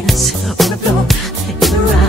hands on the floor in the right.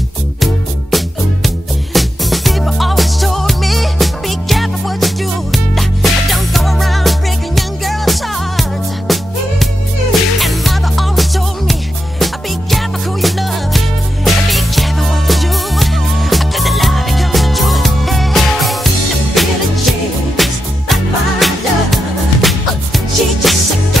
Yes.